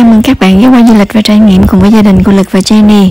Chào mừng các bạn ghé qua du lịch và trải nghiệm cùng với gia đình của Lực và Jenny.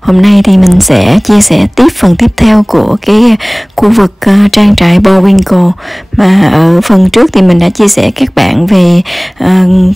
Hôm nay thì mình sẽ chia sẻ tiếp phần tiếp theo của cái khu vực uh, trang trại Bowinkle Mà ở phần trước thì mình đã chia sẻ các bạn về uh,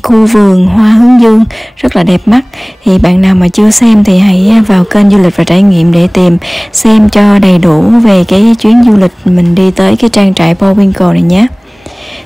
khu vườn hoa hướng dương rất là đẹp mắt. Thì bạn nào mà chưa xem thì hãy vào kênh du lịch và trải nghiệm để tìm xem cho đầy đủ về cái chuyến du lịch mình đi tới cái trang trại Bowinkle này nhé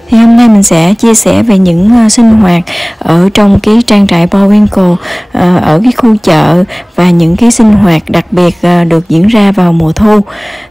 thì hôm nay mình sẽ chia sẻ về những uh, sinh hoạt ở trong cái trang trại Bowinkle uh, ờ, ở cái khu chợ và những cái sinh hoạt đặc biệt uh, được diễn ra vào mùa thu.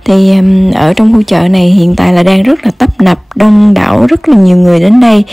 Thì um, ở trong khu chợ này hiện tại là đang rất là tấp nập đông đảo rất là nhiều người đến đây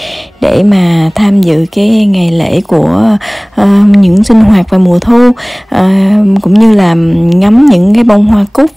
để mà tham dự cái ngày lễ của uh, những sinh hoạt vào mùa thu. Uh, cũng như là ngắm những cái bông hoa cúc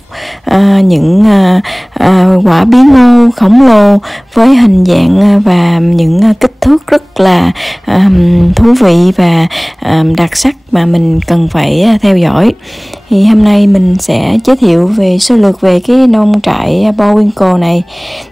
à, những à, à, quả bí ngô khổng lồ với hình dạng à, và những à, kích thước rất là à, thú vị và à, đặc sắc mà mình cần phải à, theo dõi. Thì hôm nay mình sẽ giới thiệu về sơ lược về cái nông trại Bowinkle này.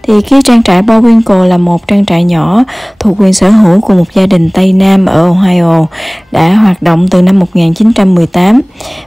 Thì cái trang trại Bowinkle là một trang trại nhỏ thuộc quyền sở hữu của một gia đình Tây Nam ở Ohio đã hoạt động từ năm 1918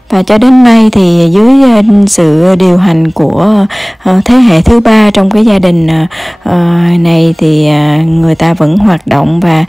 và cho đến nay thì dưới sự điều điều hành của ờ, thế hệ thứ ba trong cái gia đình ờ, ờ, này thì người ta vẫn hoạt động và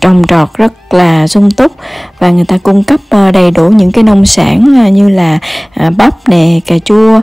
trồng trọt rất là sung túc và người ta cung cấp đầy đủ những cái nông sản như là bắp nè, cà chua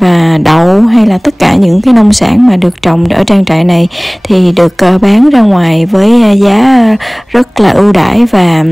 và đậu hay là tất cả những cái nông sản mà được trồng ở trang trại này thì được bán ra ngoài với giá rất là ưu đãi và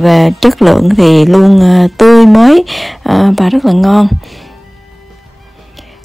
về chất lượng thì luôn tươi mới và rất là ngon.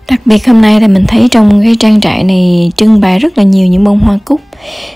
Đặc biệt hôm nay thì mình thấy trong cái trang trại này trưng bày rất là nhiều những bông hoa cúc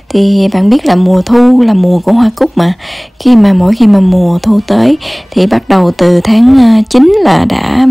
thì bạn biết là mùa thu là mùa của hoa cúc mà. Khi mà mỗi khi mà mùa thu tới thì bắt đầu từ tháng à, 9 là đã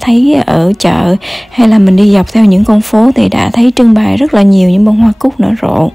thấy ở chợ hay là mình đi dọc theo những con phố thì đã thấy trưng bày rất là nhiều những bông hoa cúc nở rộ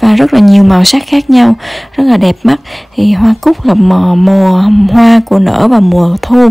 và rất là nhiều màu sắc khác nhau rất là đẹp mắt. Thì hoa cúc là mò mùa hoa của nở vào mùa thu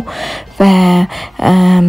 và à,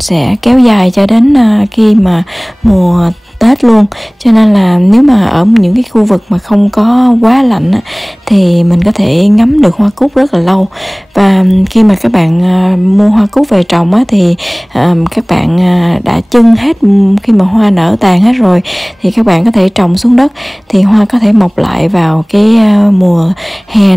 sẽ kéo dài cho đến à, khi mà mùa Tết luôn. Cho nên là nếu mà ở những cái khu vực mà không có quá lạnh á, thì mình có thể ngắm được hoa cúc rất là lâu. Và khi mà các bạn à, mua hoa cúc về trồng á, thì à, các bạn à, đã chưng hết khi mà hoa nở tàn hết rồi thì các bạn có thể trồng xuống đất. Thì hoa có thể mọc lại vào cái mùa hè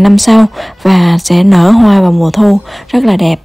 năm sau và sẽ nở hoa vào mùa thu. Rất là đẹp.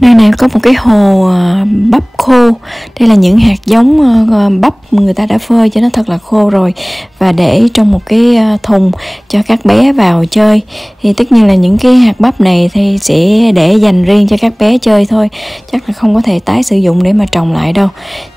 Nơi này có một cái hồ ờ, bắp khô. Đây là những hạt giống ờ, ờ, bắp người ta đã phơi cho nó thật là khô rồi và để trong một cái thùng cho các bé vào chơi. Thì tất nhiên là những cái hạt bắp này thì sẽ để dành riêng cho các bé chơi thôi chắc là không có thể tái sử dụng để mà trồng lại đâu.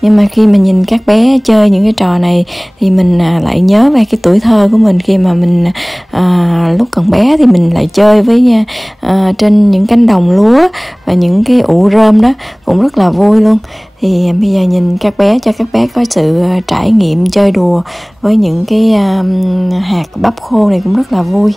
Nhưng mà khi mình nhìn các bé chơi những cái trò này thì mình à, lại nhớ về cái tuổi thơ của mình khi mà mình à, lúc còn bé thì mình lại chơi với à, trên những cánh đồng lúa và những cái ụ rơm đó cũng rất là vui luôn. Thì à, bây giờ nhìn các bé cho các bé có sự à, trải nghiệm chơi đùa với những cái um, hạt bắp khô này cũng rất là vui.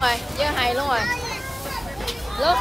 Rồi, chơi hay luôn rồi. Lớp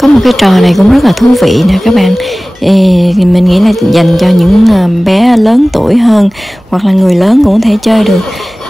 có một cái trò này cũng rất là thú vị nè các bạn. Thì mình nghĩ là dành cho những ờ, bé lớn tuổi hơn hoặc là người lớn cũng có thể chơi được.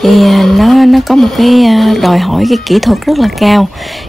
Thì ờ, nó nó có một cái ờ, đòi hỏi cái kỹ thuật rất là cao.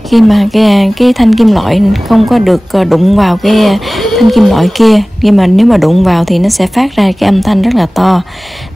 Khi mà cái cái thanh kim loại không có được đụng vào cái thanh kim loại kia nhưng mà nếu mà đụng vào thì nó sẽ phát ra cái âm thanh rất là to.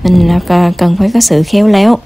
Mình cần phải có sự khéo léo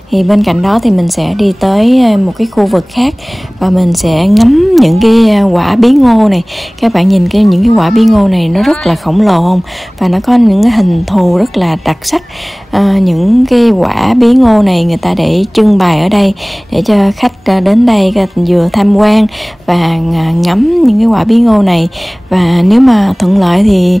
thì bên cạnh đó thì mình sẽ đi tới ờ, một cái khu vực khác và mình sẽ ngắm những cái ờ, quả bí ngô này. Các bạn nhìn cái những cái quả bí ngô này nó rất là khổng lồ không? Và nó có những cái hình thù rất là đặc sắc. À, những cái quả bí ngô này người ta để trưng bày ở đây để cho khách đến đây vừa tham quan và ngắm những cái quả bí ngô này. Và nếu mà thuận lợi thì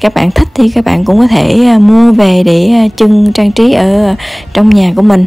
các bạn thích thì các bạn cũng có thể mua về để trưng trang trí ở trong nhà của mình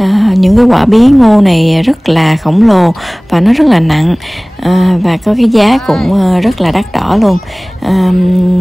à, những cái quả bí ngô này rất là khổng lồ và nó rất là nặng à, và có cái giá cũng à, rất là đắt đỏ luôn. À,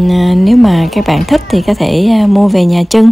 à, nếu mà các bạn thích thì có thể à, mua về nhà trưng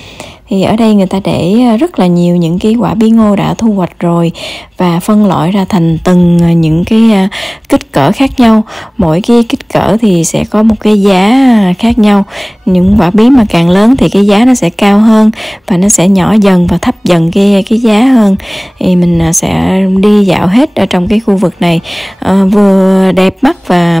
thì ở đây người ta để ờ, rất là nhiều những cái quả bí ngô đã thu hoạch rồi và phân loại ra thành từng ờ, những cái ờ, kích cỡ khác nhau. Mỗi cái kích cỡ thì sẽ có một cái giá khác nhau. Những quả bí mà càng lớn thì cái giá nó sẽ cao hơn và nó sẽ nhỏ dần và thấp dần cái cái giá hơn. Thì mình sẽ đi dạo hết ở trong cái khu vực này. À, vừa đẹp mắt và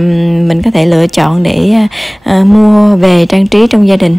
mình có thể lựa chọn để à, mua về trang trí trong gia đình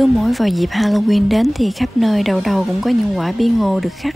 cứ mỗi vào dịp Halloween đến thì khắp nơi đầu đầu cũng có những quả bí ngô được khắc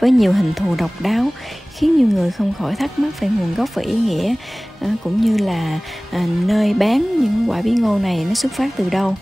với nhiều hình thù độc đáo khiến nhiều người không khỏi thắc mắc về nguồn gốc và ý nghĩa à, cũng như là à, nơi bán những quả bí ngô này nó xuất phát từ đâu.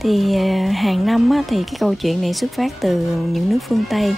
Thì à, hàng năm á, thì cái câu chuyện này xuất phát từ những nước phương Tây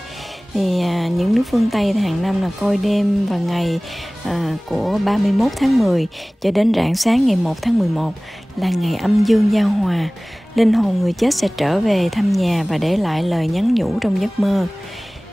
thì à, những nước phương Tây thì hàng năm là coi đêm và ngày à, của 31 tháng 10 cho đến rạng sáng ngày 1 tháng 11 là ngày âm dương giao hòa. Linh hồn người chết sẽ trở về thăm nhà và để lại lời nhắn nhủ trong giấc mơ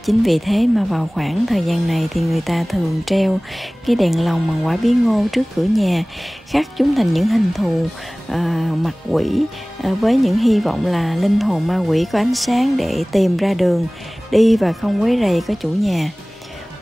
chính vì thế mà vào khoảng thời gian này thì người ta thường treo cái đèn lồng bằng quả bí ngô trước cửa nhà khắc chúng thành những hình thù à, mặt quỷ à, với những hy vọng là linh hồn ma quỷ có ánh sáng để tìm ra đường đi và không quấy rầy có chủ nhà.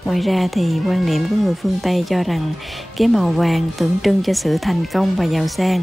Ngoài ra thì quan niệm của người phương tây cho rằng cái màu vàng tượng trưng cho sự thành công và giàu sang.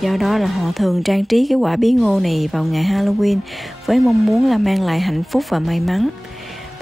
Do đó là họ thường trang trí cái quả bí ngô này vào ngày halloween với mong muốn là mang lại hạnh phúc và may mắn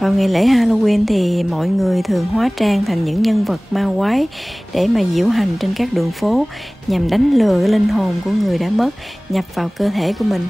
vào ngày lễ Halloween thì mọi người thường hóa trang thành những nhân vật ma quái để mà diễu hành trên các đường phố nhằm đánh lừa cái linh hồn của người đã mất nhập vào cơ thể của mình.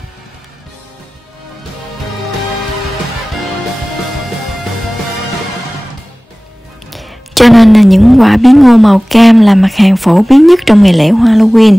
Cho nên là những quả bí ngô màu cam là mặt hàng phổ biến nhất trong ngày lễ Halloween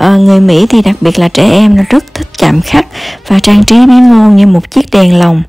à, người Mỹ thì đặc biệt là trẻ em là rất thích chạm khắc và trang trí bí ngô như một chiếc đèn lồng.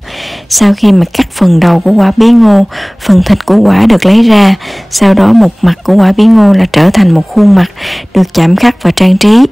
Sau khi mà cắt phần đầu của quả bí ngô phần thịt của quả được lấy ra sau đó một mặt của quả bí ngô là trở thành một khuôn mặt được chạm khắc và trang trí.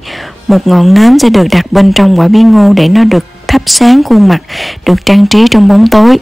Một ngọn nến sẽ được đặt bên trong quả bí ngô để nó được thắp sáng khuôn mặt được trang trí trong bóng tối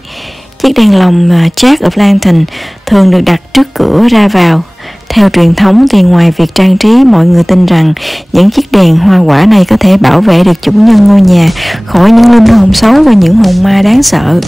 chiếc đèn lồng à, Jack of Lantern thường được đặt trước cửa ra vào. Theo truyền thống thì ngoài việc trang trí, mọi người tin rằng những chiếc đèn hoa quả này có thể bảo vệ được chủ nhân ngôi nhà khỏi những linh hồn xấu và những hồn ma đáng sợ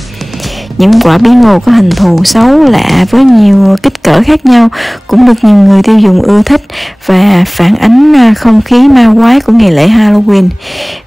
những quả bí ngô có hình thù xấu lạ với nhiều kích cỡ khác nhau cũng được nhiều người tiêu dùng ưa thích và phản ánh à, không khí ma quái của ngày lễ Halloween.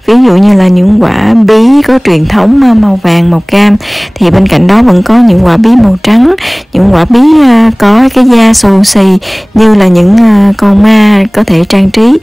Ví dụ như là những quả bí có truyền thống à, màu vàng, màu cam thì bên cạnh đó vẫn có những quả bí màu trắng, những quả bí à, có cái da xù xì như là những con ma có thể trang trí.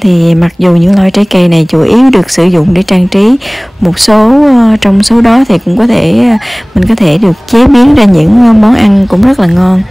thì mặc dù những loại trái cây này chủ yếu được sử dụng để trang trí, một số trong số đó thì cũng có thể mình có thể được chế biến ra những ờ, món ăn cũng rất là ngon.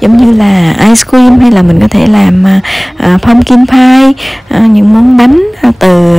Giống như là ice cream hay là mình có thể làm uh, pumpkin pie uh, những món bánh từ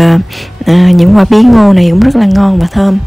uh, những quả bí ngô này cũng rất là ngon và thơm.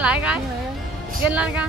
Lại coi Ginh lên coi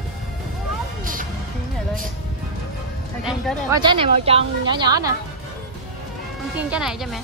Đây, coi trái này màu tròn nhỏ nhỏ nè. Con khiên trái này cho mẹ.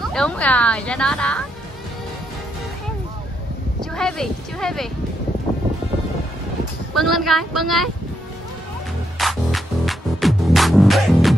Đúng rồi, trái đó đó. Too heavy, too heavy. Bưng lên coi, bưng ơi có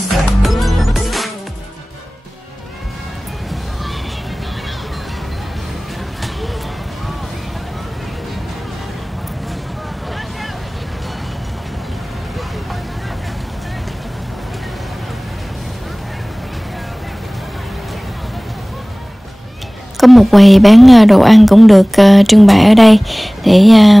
một quầy bán à, đồ ăn cũng được à, trưng bày ở đây để à,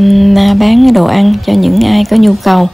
bán đồ ăn cho những ai có nhu cầu.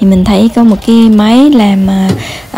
Thì mình thấy có một cái máy làm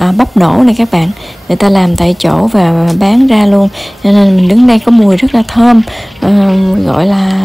bóc bắp nổ này các bạn. Người ta làm tại chỗ và bán ra luôn. Cho nên mình đứng đây có mùi rất là thơm ờ, gọi là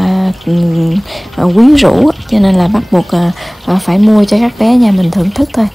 quyến rũ. Cho nên là bắt buộc phải mua cho các bé nhà mình thưởng thức thôi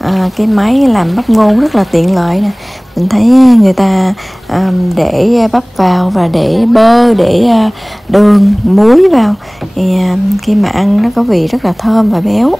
à, cái máy làm bắp ngô rất là tiện lợi nè. Mình thấy người ta à, để bắp vào và để bơ để à, đường muối vào. Thì à, khi mà ăn nó có vị rất là thơm và béo.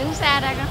Đứng xa ra con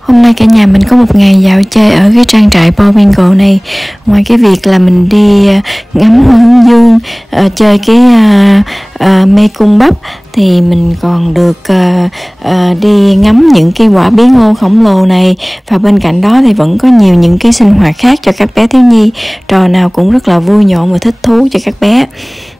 Hôm nay cả nhà mình có một ngày dạo chơi ở cái trang trại Bovingo này. Ngoài cái việc là mình đi à, ngắm hướng dương, à, chơi cái à, à, mê cung bắp Thì mình còn được à, à, đi ngắm những cái quả bí ngô khổng lồ này. Và bên cạnh đó thì vẫn có nhiều những cái sinh hoạt khác cho các bé thiếu nhi. Trò nào cũng rất là vui nhộn và thích thú cho các bé.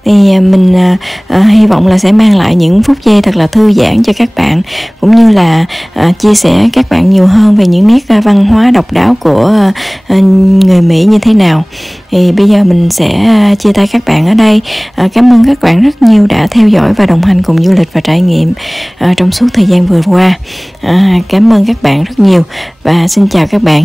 Thì à, mình à, à, hy vọng là sẽ mang lại những phút giây thật là thư giãn cho các bạn cũng như là à, chia sẻ các bạn nhiều hơn về những nét à, văn hóa độc đáo của à, à người Mỹ như thế nào. Thì bây giờ mình sẽ à, chia tay các bạn ở đây. À, cảm ơn các bạn rất nhiều đã theo dõi và đồng hành cùng du lịch và trải nghiệm à, trong suốt thời gian vừa qua. À, cảm ơn các bạn rất nhiều và xin chào các bạn.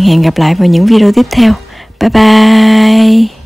Hẹn gặp lại vào những video tiếp theo. Bye bye.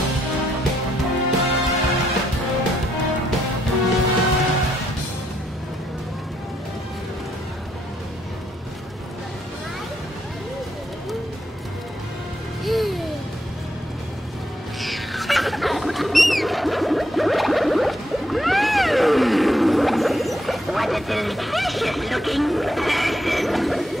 what a delicious looking person.